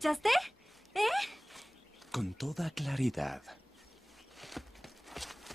escuchaste? ¿Eh? Con toda claridad.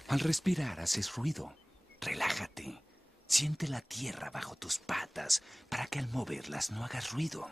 Al respirar haces ruido. Relájate. Siente la tierra bajo tus patas para que al moverlas no hagas ruido.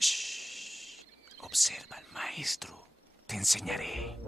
Shh. Observa al maestro. Te enseñaré.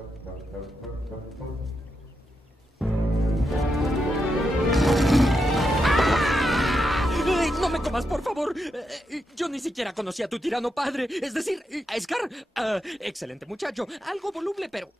Por favor. Eh, eh, Yo ni siquiera conocía a tu tirano padre. Es decir, a Scar. Ah, excelente muchacho. Algo voluble, pero.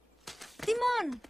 Timón,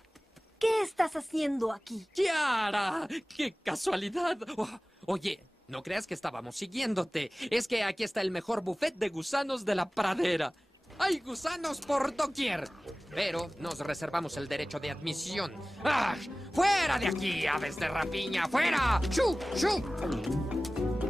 ¿qué estás haciendo aquí? ¡Kiara! ¡Qué casualidad! Oh, oye, no creas que estábamos siguiéndote. Es que aquí está el mejor buffet de gusanos de la pradera. Hay gusanos por doquier. Pero nos reservamos el derecho de admisión. ¡Ah! ¡Fuera de aquí, aves de rapiña! ¡Fuera! ¡Shu! ¡Shu!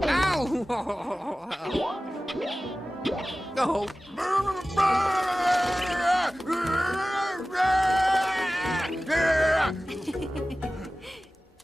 ¡Au!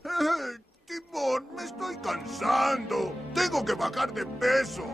Eh, Timón, me estoy cansando. Tengo que bajar de peso.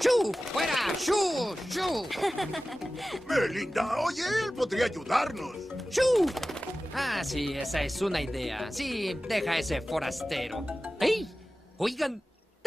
¡Shu! ¡Fuera! ¡Shu! ¡Shu! Melinda, oye, él podría ayudarnos. ¡Shu! Ah, sí, esa es una idea. Sí, deja ese forastero. ¡Ey! Oigan,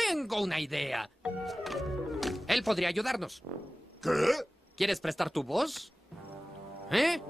tengo una idea. Él podría ayudarnos. ¿Qué? ¿Quieres prestar tu voz? ¿Eh?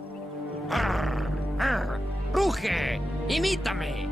Arr, arr. ¡Ruge! ¡Imítame!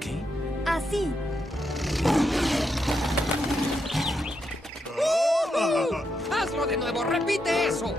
¿Qué? Así. ¡Hazlo de nuevo! ¡Repite eso!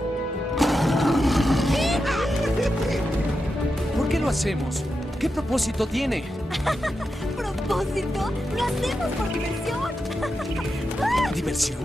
¿Por qué lo hacemos? ¿Qué propósito tiene? ¿Propósito? Lo hacemos por diversión. ¿Diversión?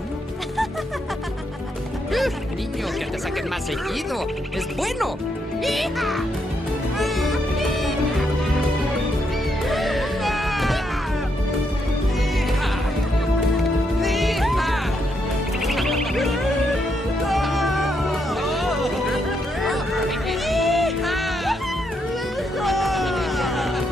Niño, que te saquen más seguido. ¡Es bueno! Oh,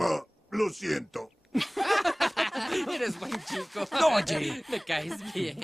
Ah, lo siento. Eres buen chico. Oye. Me caes bien.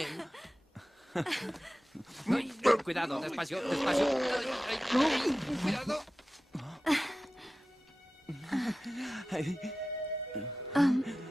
Ay, cuidado, despacio, despacio. Ay, cuidado.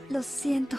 Lo siento.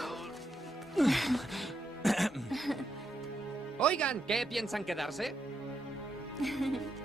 Oigan, ¿qué piensan quedarse?